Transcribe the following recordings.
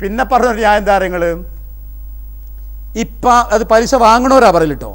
പിന്നെ പറഞ്ഞ ന്യായം എന്താ ഇപ്പ അത് പലിശ വാങ്ങണവരാ പറയൽ കേട്ടോ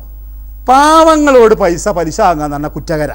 പാവങ്ങളോട് പൈസ പലിശ വാങ്ങാന്ന് പറഞ്ഞാൽ കുറ്റകര.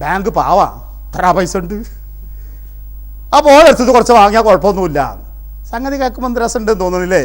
ബാങ്ക് പാവാ. അത്ര പൈസ ഉണ്ട്. അപ്പോൾ ഓരോരുത്തത് കുറച്ച് വാങ്ങിയാൽ കുഴപ്പമൊന്നുമില്ല. സംഗതി കേൾക്കുമ്പോൾ രസമുണ്ടെന്ന് തോന്നുന്നില്ലേ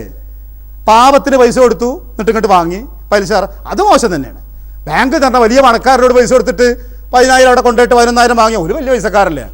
പാവത്തിന് പൈസ കൊടുത്തു എന്നിട്ട് ഇങ്ങോട്ട് വാങ്ങി പലിശ അത് മോശം തന്നെയാണ്. ബാങ്ക് തന്നെ വലിയ പണക്കാരോട് പൈസ കൊടുത്തിട്ട് പതിനായിരം അവിടെ കൊണ്ടുപോയിട്ട് പതിനൊന്നായിരം വാങ്ങിയ ഒരു വലിയ പൈസക്കാരല്ലേ?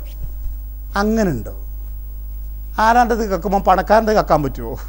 അങ്ങനെ ഉണ്ടോ ആരാണ്ടത് കക്കുമ്പോൾ പണക്കാരന്റെ കക്കാൻ പറ്റുമോ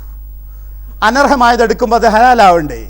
അനർഹമായത് എടുക്കുമ്പോൾ അത് ഹലാലാവണ്ടേ?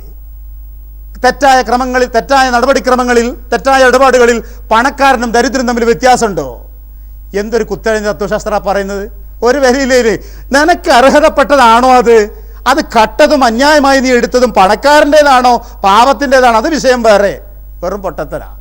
തെറ്റായ ക്രമങ്ങളിൽ തെറ്റായ നടപടിക്രമങ്ങളിൽ തെറ്റായ ഇടപാടുകളിൽ പണക്കാരനും ദരിദ്രനും തമ്മിൽ വ്യത്യാസമുണ്ടോ? എന്തൊരു കുത്തഴിഞ്ഞ തത്വശാസ്ത്ര പറയുന്നത്? ഒരു വരിയിലേ നിനക്ക് അർഹതപ്പെട്ടതാണോ അത്? അത് കട്ടതും അന്യായമായി നീ എടുത്തതും പണക്കാരന്റെതാണോ? പാവത്തിന്റെതാണോ അത് വിഷയം വേറെ. വെറും പൊട്ടത്തരാ.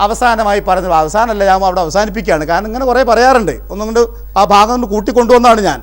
അവസാനമായി പറഞ്ഞു അവസാനമല്ല ഞാൻ അവിടെ അവസാനിപ്പിക്കുകയാണ്. കാരണം ഇങ്ങനെ കുറേ പറയാറുണ്ട്. ഒന്നും കൊണ്ട് ആ ഭാഗം കൊണ്ട് കൂട്ടിക്കൊണ്ടുവന്നാണ് ഞാൻ.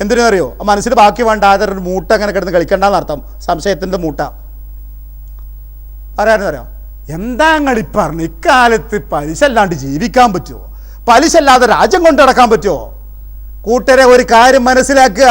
എന്തിനറിയോ മനസ്സിൽ ബാക്കി വേണ്ട ആദ്യം ഒരു മൂട്ട അങ്ങനെ കിടന്ന് കളിക്കണ്ടെന്ന് അർത്ഥം. സംശയത്തിന്റെ മൂട്ട. പറയാനെന്ന് അറിയാം? എന്താ നിങ്ങൾ ഈ പറഞ്ഞു? ഇക്കാലത്ത് പലിശ അല്ലാണ്ട് ജീവിക്കാൻ പറ്റുമോ പലിശ അല്ലാതെ രാജ്യം കൊണ്ടു നടക്കാൻ പറ്റുമോ കൂട്ടരെ ഒരു കാര്യം മനസ്സിലാക്കുക.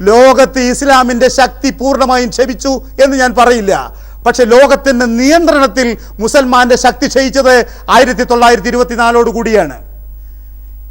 ലോകത്ത് ഇസ്ലാമിന്റെ ശക്തി പൂർണമായും ക്ഷമിച്ചു എന്ന് ഞാൻ പറയില്ല. പക്ഷെ ലോകത്തിന്റെ നിയന്ത്രണത്തിൽ മുസൽമാന്റെ ശക്തി ക്ഷയിച്ചത് ആയിരത്തി തൊള്ളായിരത്തി ഇരുപത്തിനാലോട് കൂടിയാണ്.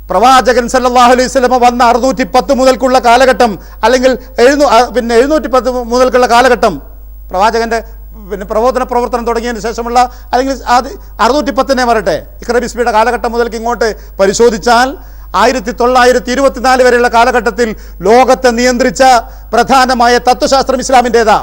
പ്രവാചകൻ സല്ലാഹു അലൈഹി സ്വലമ വന്ന അറുന്നൂറ്റി പത്ത് മുതൽക്കുള്ള കാലഘട്ടം അല്ലെങ്കിൽ എഴുന്നൂ പിന്നെ എഴുന്നൂറ്റി പത്ത് മുതൽക്കുള്ള കാലഘട്ടം പ്രവാചകന്റെ പിന്നെ പ്രബോധന പ്രവർത്തനം തുടങ്ങിയതിന് ശേഷമുള്ള അല്ലെങ്കിൽ അത് അറുന്നൂറ്റി പത്തിനെ വരട്ടെ ഇക്രബിസ്മിയുടെ കാലഘട്ടം മുതൽക്ക് ഇങ്ങോട്ട് പരിശോധിച്ചാൽ ആയിരത്തി തൊള്ളായിരത്തി ഇരുപത്തിനാല് വരെയുള്ള കാലഘട്ടത്തിൽ ലോകത്തെ നിയന്ത്രിച്ച പ്രധാനമായ തത്വശാസ്ത്രം ഇസ്ലാമിന്റെതാ.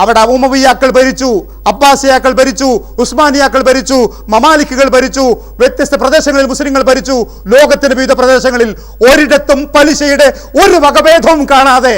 അവിടെ ഉമവിയാക്കൾ ഭരിച്ചു അബ്ബാസിയാക്കൾ ഭരിച്ചു ഉസ്മാനിയാക്കൾ ഭരിച്ചു മമാലിക്കുകൾ ഭരിച്ചു വ്യത്യസ്ത പ്രദേശങ്ങളിൽ മുസ്ലിങ്ങൾ ഭരിച്ചു. ലോകത്തിന്റെ വിവിധ പ്രദേശങ്ങളിൽ ഒരിടത്തും പലിശയുടെ ഒരു വകഭേദവും കാണാതെ.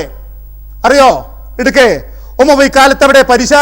അറിയോ? ഇടുക്കേ ഉമവി കാലത്തവിടെ പലിശ?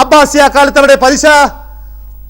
അബ്ബാസിയ കാലത്തവിടെ പലിശ?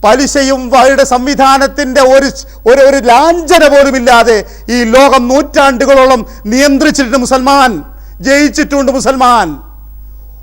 പലിശയും അവരുടെ സംവിധാനത്തിന്റെ ഒരു ഒരു ഒരു ലാഞ്ചന പോലുമില്ലാതെ ഈ ലോകം നൂറ്റാണ്ടുകളോളം നിയന്ത്രിച്ചിട്ടുണ്ട് മുസൽമാൻ ജയിച്ചിട്ടുണ്ട് മുസൽമാൻ.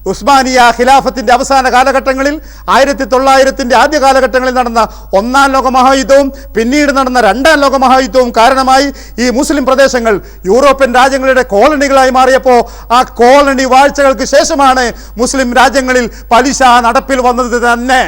ഉസ്മാനിയ ഖിലാഫത്തിന്റെ അവസാന കാലഘട്ടങ്ങളിൽ ആയിരത്തി തൊള്ളായിരത്തിന്റെ ആദ്യ കാലഘട്ടങ്ങളിൽ നടന്ന ഒന്നാം ലോകമഹായുദ്ധവും പിന്നീട് നടന്ന രണ്ടാം ലോകമഹായുദ്ധവും കാരണമായി ഈ മുസ്ലിം പ്രദേശങ്ങൾ യൂറോപ്യൻ രാജ്യങ്ങളുടെ കോളനികളായി മാറിയപ്പോൾ ആ കോളനി വാഴ്ചകൾക്ക് ശേഷമാണ് മുസ്ലിം രാജ്യങ്ങളിൽ പലിശ നടപ്പിൽ വന്നത് തന്നെ.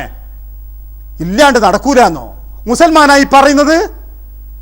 ഇല്ലാണ്ട് നടക്കൂലെന്നോ? മുസൽമാനായി പറയുന്നത്?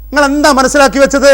നിങ്ങൾ എന്താ മനസ്സിലാക്കി വെച്ചത്?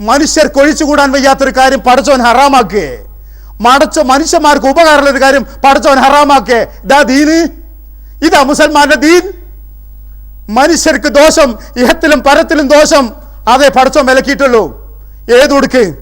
മനുഷ്യർക്ക് ഒഴിച്ചുകൂടാൻ വയ്യാത്തൊരു കാര്യം പഠിച്ചവൻ ഹറാമാക്കേ. മടച്ചോ മനുഷ്യന്മാർക്ക് ഉപകാരമുള്ള ഒരു കാര്യം പടച്ചവൻ ഹറാമാക്കേ. ഇതാ ദീന്. ഇതാ മുസൽമാന്റെ ദീൻ. മനുഷ്യർക്ക് ദോഷം ഇഹത്തിലും പരത്തിലും ദോഷം. അതേ പടച്ചവൻ വിലക്കിയിട്ടുള്ളൂ. ഏതൊടുക്ക്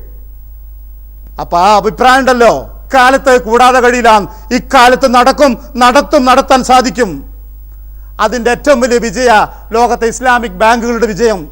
അപ്പൊ ആ അഭിപ്രായം ഉണ്ടല്ലോ. കാലത്ത് കൂടാതെ കഴിയില്ലാന്ന്. ഇക്കാലത്ത് നടക്കും നടത്തും നടത്താൻ സാധിക്കും. അതിന്റെ ഏറ്റവും വലിയ വിജയ ലോകത്തെ ഇസ്ലാമിക് ബാങ്കുകളുടെ വിജയം.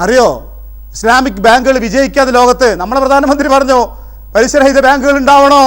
അറിയോ? ഇസ്ലാമിക് ബാങ്കുകൾ വിജയിക്കാതെ ലോകത്ത്. നമ്മുടെ പ്രധാനമന്ത്രി പറഞ്ഞു? പലിശരഹിത ബാങ്കുകൾ ഉണ്ടാവണോ.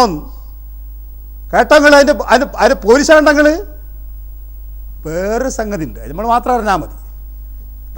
കേട്ടങ്ങൾ അതിന്റെ അതിന് അതിന് പോലീസാണ്ടങ്ങൾ വേറൊരു സംഗതി ഉണ്ട് നമ്മൾ മാത്രം അറിഞ്ഞാൽ മതി.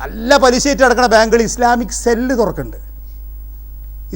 നല്ല പലിശയായിട്ട് അടക്കുന്ന ബാങ്കുകൾ ഇസ്ലാമിക് സെല്ല് തുറക്കുന്നുണ്ട്.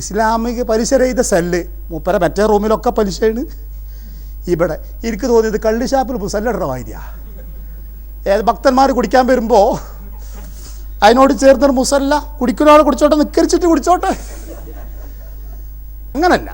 ഇസ്ലാമിക പലിശരഹിത സെല്ല്. മൂപ്പര മറ്റേ റൂമിലൊക്കെ പലിശയാണ്. ഇവിടെ എനിക്ക് തോന്നിയത് കള്ളി ഷാപ്പിൽ സെല്ലിടണ വാര്യ ഏത് ഭക്തന്മാർ കുടിക്കാൻ വരുമ്പോൾ അതിനോട് ചേർന്നൊരു മുസല്ല കുടിക്കുന്ന ആൾ കുടിച്ചോട്ടെ നിക്കരിച്ചിട്ട് കുടിച്ചോട്ടെ. അങ്ങനല്ല.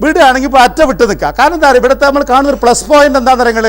വിടുകയാണെങ്കിൽ ഇപ്പോൾ അറ്റ വിട്ട് നിൽക്കുക. കാരണം എന്താ പറയുക ഇവിടുത്തെ നമ്മൾ കാണുന്നൊരു പ്ലസ് പോയിന്റ് എന്താണെന്ന് നിങ്ങൾ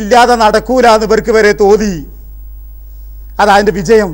ഇല്ലാതെ നടക്കൂല എന്ന് ഇവർക്ക് വരെ തോന്നി. അതതിന്റെ വിജയം.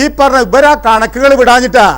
ഈ പറഞ്ഞ ഇവരാ കണക്കുകൾ വിടാഞ്ഞിട്ടാ.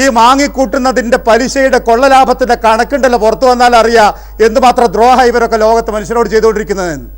ഈ മാങ്ങിക്കൂട്ടുന്നതിന്റെ പലിശയുടെ കൊള്ളലാഭത്തിന്റെ കണക്കുണ്ടല്ലോ പുറത്തു വന്നാൽ അറിയാം എന്തുമാത്രം ദ്രോഹ ഇവരൊക്കെ ലോകത്ത് മനുഷ്യരോട് ചെയ്തുകൊണ്ടിരിക്കുന്നതെന്ന്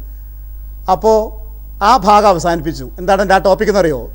അപ്പോൾ ആ ഭാഗം അവസാനിപ്പിച്ചു. എന്താണ് എന്റെ ആ ടോപ്പിക് എന്നറിയോ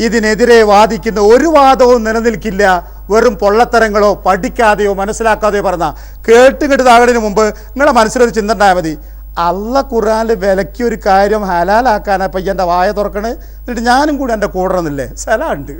ഇതിനെതിരെ വാദിക്കുന്ന ഒരു വാദവും നിലനിൽക്കില്ല. വെറും പൊള്ളത്തരങ്ങളോ പഠിക്കാതെയോ മനസ്സിലാക്കാതെയോ പറഞ്ഞ കേട്ട് താകടിന് മുമ്പ് നിങ്ങളെ മനസ്സിലൊരു ചിന്ത ഉണ്ടായാൽ മതി. അള്ള ഖുറാനിൽ വിലക്കിയ ഒരു കാര്യം ഹലാലാക്കാനാ പയ്യ എന്റെ വായ തുറക്കണ്. എന്നിട്ട് ഞാനും കൂടി എന്റെ കൂടണമെന്നില്ലേ സ്ഥലമുണ്ട്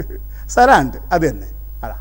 സ്ഥലമുണ്ട് അത് തന്നെ. അതാ.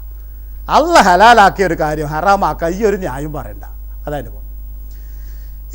അള്ള ഹലാലാക്കിയ ഒരു കാര്യം ഹറാമാക്കാൻ ഈ ഒരു ന്യായം പറയണ്ട. അതായത്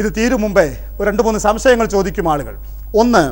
ഇത് തീരും മുമ്പേ ഒരു രണ്ട് മൂന്ന് സംശയങ്ങൾ ചോദിക്കും ആളുകൾ. ഒന്ന്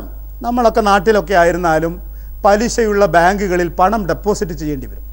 നമ്മളൊക്കെ നാട്ടിലൊക്കെ ആയിരുന്നാലും പലിശയുള്ള ബാങ്കുകളിൽ പണം ഡെപ്പോസിറ്റ് ചെയ്യേണ്ടി വരും.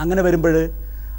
അങ്ങനെ വരുമ്പോൾ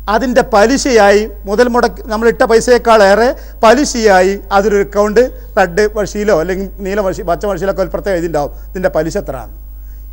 അതിന്റെ പലിശയായി മുതൽ മുടക്ക് നമ്മളിട്ട പൈസയേക്കാളേറെ പലിശയായി അതൊരു അക്കൗണ്ട് റെഡ് വഴിയിലോ അല്ലെങ്കിൽ നീല വഴി പച്ച വഴിയിലൊക്കെ ഒരു പ്രത്യേക ഇതിണ്ടാവും ഇതിന്റെ പലിശ എത്രയാണ്?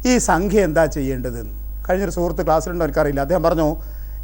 ഈ സംഖ്യ എന്താ ചെയ്യേണ്ടത്? കഴിഞ്ഞൊരു സുഹൃത്ത് ക്ലാസ്സിലുണ്ടോ എനിക്കറിയില്ല അദ്ദേഹം പറഞ്ഞു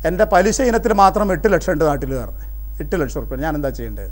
എന്റെ പലിശ ഇനത്തിൽ മാത്രം എട്ട് ലക്ഷം ഉണ്ട് നാട്ടിൽ പറഞ്ഞു. എട്ട് ലക്ഷം റുപ്യ ഞാൻ എന്താ ചെയ്യേണ്ടത്?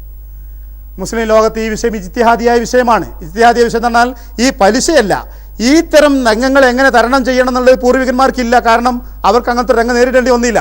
മുസ്ലിം ലോകത്ത് ഈ വിഷയം ഇജ്തിഹാദിയായ വിഷയമാണ്. ഇജ്തിഹാദിയ വിഷയം എന്ന് പറഞ്ഞാൽ ഈ പലിശയല്ല. ഈ തരം രംഗങ്ങൾ എങ്ങനെ തരണം ചെയ്യണം എന്നുള്ളത് പൂർവികന്മാർക്കില്ല. കാരണം അവർക്ക് അങ്ങനത്തെ രംഗം നേരിടേണ്ടി വന്നില്ല.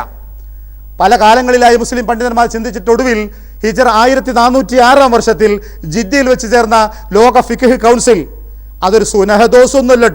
പല കാലങ്ങളിലായി മുസ്ലിം പണ്ഡിതന്മാർ ചിന്തിച്ചിട്ടൊടുവിൽ ഹിജർ ആയിരത്തി നാനൂറ്റി ആറാം വർഷത്തിൽ ജിദ്ദയിൽ വെച്ച് ചേർന്ന ലോക ഫിഖ് കൗൺസിൽ അതൊരു സുനഹദോസൊന്നുമല്ല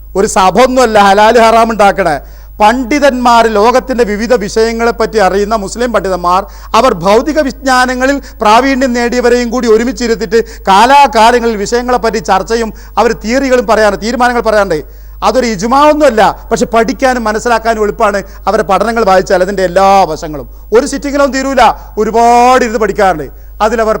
ഒരു സഭ ഒന്നുമല്ല ഹലാൽ ഹറാം ഉണ്ടാക്കണേ പണ്ഡിതന്മാർ ലോകത്തിന്റെ വിവിധ വിഷയങ്ങളെപ്പറ്റി അറിയുന്ന മുസ്ലിം പണ്ഡിതന്മാർ അവർ ഭൗതിക വിജ്ഞാനങ്ങളിൽ പ്രാവീണ്യം നേടിയവരെയും കൂടി ഒരുമിച്ചിരുത്തിയിട്ട് കാലാകാലങ്ങളിൽ വിഷയങ്ങളെപ്പറ്റി ചർച്ചയും അവർ തിയറികളും പറയാറ് തീരുമാനങ്ങൾ പറയാറുണ്ട്. അതൊരു ഇജുമാവൊന്നുമല്ല പക്ഷെ പഠിക്കാനും മനസ്സിലാക്കാനും എളുപ്പമാണ് അവരുടെ പഠനങ്ങൾ വായിച്ചാൽ അതിന്റെ എല്ലാ വശങ്ങളും. ഒരു സിറ്റിങ്ങിലും തീരൂല ഒരുപാട് ഇരുന്ന് പഠിക്കാറുണ്ട്. അതിലവർ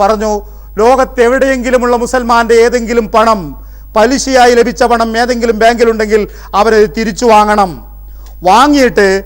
പറഞ്ഞു ലോകത്തെവിടെയെങ്കിലുമുള്ള മുസൽമാന്റെ ഏതെങ്കിലും പണം പലിശയായി ലഭിച്ച പണം ഏതെങ്കിലും ബാങ്കിലുണ്ടെങ്കിൽ അവരത് തിരിച്ചു വാങ്ങണം. വാങ്ങിയിട്ട്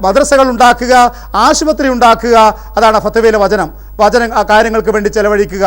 മദ്രസകൾ ഉണ്ടാക്കുക ആശുപത്രി ഉണ്ടാക്കുക അതാണ് ഫത്തവയിലെ വചനം. വചനം കാര്യങ്ങൾക്ക് വേണ്ടി ചെലവഴിക്കുക.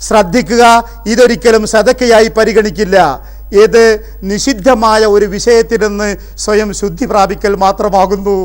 ശ്രദ്ധിക്കുക ഇതൊരിക്കലും സതക്കയായി പരിഗണിക്കില്ല. ഇത് നിഷിദ്ധമായ ഒരു വിഷയത്തിൽ നിന്ന് സ്വയം ശുദ്ധി പ്രാപിക്കൽ മാത്രമാകുന്നു.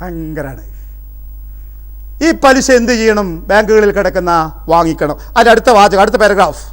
ഭയങ്കരാണ്. ഈ പലിശ എന്ത് ചെയ്യണം? ബാങ്കുകളിൽ കിടക്കുന്ന വാങ്ങിക്കണം. അതിന്റെ അടുത്ത വാചകം അടുത്ത പാരഗ്രാഫ്.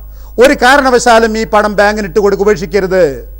ഒരു കാരണവശാലും ഈ പണം ബാങ്കിന് ഇട്ട് കൊടുക്കുക ഉപേക്ഷിക്കരുത്.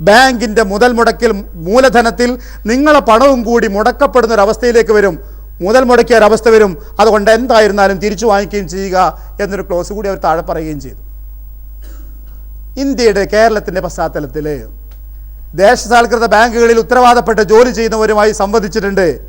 ബാങ്കിന്റെ മുതൽ മുടക്കിൽ മൂലധനത്തിൽ നിങ്ങളെ പണവും കൂടി മുടക്കപ്പെടുന്ന ഒരു അവസ്ഥയിലേക്ക് വരും. മുതൽ മുടക്കിയ ഒരവസ്ഥ വരും. അതുകൊണ്ട് എന്തായിരുന്നാലും തിരിച്ചു വാങ്ങിക്കുകയും ചെയ്യുക എന്നൊരു ക്ലോസ് കൂടി അവർ താഴെ പറയുകയും ചെയ്തു. ഇന്ത്യയുടെ കേരളത്തിന്റെ പശ്ചാത്തലത്തിൽ ദേശസാൽകൃത ബാങ്കുകളിൽ ഉത്തരവാദപ്പെട്ട് ജോലി ചെയ്യുന്നവരുമായി സംവദിച്ചിട്ടുണ്ട്.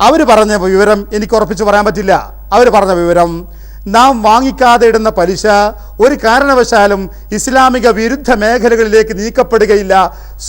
അവർ പറഞ്ഞ വിവരം എനിക്ക് ഉറപ്പിച്ച് പറയാൻ പറ്റില്ല. അവർ പറഞ്ഞ വിവരം നാം വാങ്ങിക്കാതെ ഇടുന്ന പലിശ ഒരു കാരണവശാലും ഇസ്ലാമിക വിരുദ്ധ മേഖലകളിലേക്ക് നീക്കപ്പെടുകയില്ല.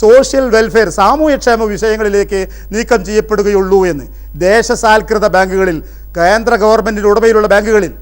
സോഷ്യൽ വെൽഫെയർ സാമൂഹ്യക്ഷേമ വിഷയങ്ങളിലേക്ക് നീക്കം ചെയ്യപ്പെടുകയുള്ളൂ എന്ന് ദേശസാൽകൃത ബാങ്കുകളിൽ കേന്ദ്ര ഗവൺമെന്റിന്റെ ഉടമയിലുള്ള ബാങ്കുകളിൽ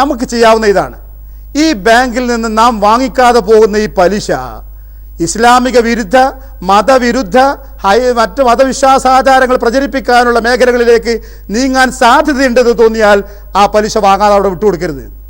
നമുക്ക് ചെയ്യാവുന്ന ഇതാണ്. ഈ ബാങ്കിൽ നിന്ന് നാം വാങ്ങിക്കാതെ പോകുന്ന ഈ പലിശ ഇസ്ലാമിക വിരുദ്ധ മതവിരുദ്ധ ഹൈ മറ്റ് മതവിശ്വാസാചാരങ്ങൾ പ്രചരിപ്പിക്കാനുള്ള മേഖലകളിലേക്ക് നീങ്ങാൻ സാധ്യതയുണ്ടെന്ന് തോന്നിയാൽ ആ പലിശ വാങ്ങാതെ അവിടെ വിട്ടുകൊടുക്കരുത്.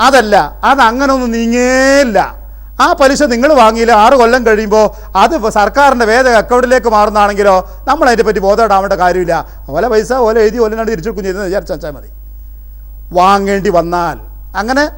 അതല്ല അത് അങ്ങനെ ഒന്നും നീങ്ങേയില്ല. ആ പലിശ നിങ്ങൾ വാങ്ങിയില്ല ആറ് കൊല്ലം കഴിയുമ്പോൾ അത് സർക്കാരിന്റെ വേദ അക്കൗണ്ടിലേക്ക് മാറുന്നതാണെങ്കിലോ നമ്മൾ അതിനെ പറ്റി ബോധപ്പെടാവേണ്ട കാര്യമില്ല. ഓല പൈസ ഓല എഴുതി ഓല കണ്ട് തിരിച്ചു ചെയ്തെന്ന് വിചാരിച്ചാൽ മതി. വാങ്ങേണ്ടി വന്നാൽ അങ്ങനെ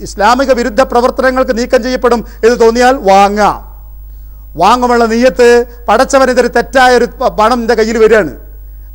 ഇസ്ലാമിക വിരുദ്ധ പ്രവർത്തനങ്ങൾക്ക് നീക്കം ചെയ്യപ്പെടും എന്ന് തോന്നിയാൽ വാങ്ങാം. വാങ്ങുമുള്ള നീയത്ത് പടച്ചവനെതിരെ തെറ്റായ ഒരു പണം എന്റെ കയ്യിൽ വരികയാണ്.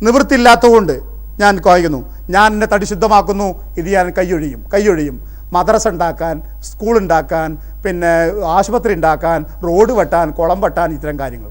നിവൃത്തിയില്ലാത്തതുകൊണ്ട് ഞാൻ കോയുന്നു ഞാൻ എന്നെ തടി ശുദ്ധമാക്കുന്നു. ഇത് ഞാൻ കൈയൊഴിയും കൈയൊഴിയും. മദ്രസ ഉണ്ടാക്കാൻ സ്കൂൾ ഉണ്ടാക്കാൻ പിന്നെ ആശുപത്രി ഉണ്ടാക്കാൻ റോഡ് വെട്ടാൻ കുളം വെട്ടാൻ ഇത്തരം കാര്യങ്ങൾ.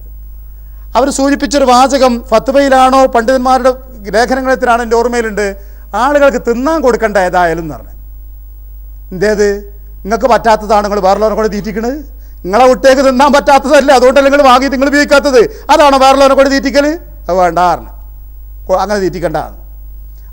അവർ സൂചിപ്പിച്ചൊരു വാചകം ഫത്വയിലാണോ പണ്ഡിതന്മാരുടെ ലേഖനങ്ങളിലാണ് എന്റെ ഓർമ്മയിലുണ്ട്. ആളുകൾക്ക് തിന്നാൻ കൊടുക്കേണ്ട ഏതായാലും എന്ന് പറഞ്ഞു. എന്തേത് നിങ്ങൾക്ക് പറ്റാത്തതാണ് നിങ്ങൾ വേറെയുള്ളവരെ കൂടെ തീറ്റിക്കണത്? നിങ്ങളെ കുട്ടിയേക്ക് തിന്നാൻ പറ്റാത്തതല്ല അതുകൊണ്ടല്ലേ നിങ്ങൾ വാങ്ങി നിങ്ങൾ ഉപയോഗിക്കാത്തത്? അതാണോ വേറെയുള്ളവരെ കൂടെ തീറ്റിക്കൽ അത് വേണ്ട അങ്ങനെ തീറ്റിക്കേണ്ടതാണ്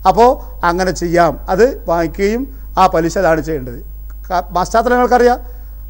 അപ്പോൾ അങ്ങനെ ചെയ്യാം. അത് വാങ്ങിക്കുകയും ആ പലിശ അതാണ് ചെയ്യേണ്ടത് ക- പശ്ചാത്തലം നിങ്ങൾക്കറിയാം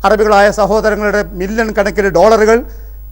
അറബികളായ സഹോദരങ്ങളുടെ മില്യൺ കണക്കിന് ഡോളറുകൾ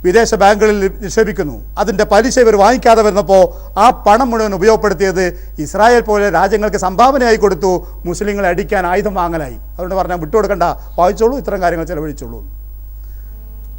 വിദേശ ബാങ്കുകളിൽ നിക്ഷേപിക്കുന്നു. അതിന്റെ പലിശ ഇവർ വാങ്ങിക്കാതെ വരുന്നപ്പോൾ ആ പണം മുഴുവൻ ഉപയോഗപ്പെടുത്തിയത് ഇസ്രായേൽ പോലെ രാജ്യങ്ങൾക്ക് സംഭാവനയായി കൊടുത്തു മുസ്ലിങ്ങളെ അടിക്കാൻ ആയുധം വാങ്ങലായി. അതുകൊണ്ട് പറഞ്ഞാൽ വിട്ടുകൊടുക്കണ്ട വായിച്ചോളൂ ഇത്തരം കാര്യങ്ങൾ ചെലവഴിച്ചോളൂ.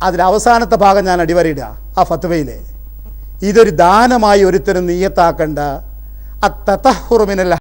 അതിൽ അവസാനത്തെ ഭാഗം ഞാൻ അടിവരയിടുക ആ ഫത്വയിലെ. ഇതൊരു ദാനമായി ഒരുത്തരും നീയത്താക്കേണ്ട. അത്തഹുറുമിനൽ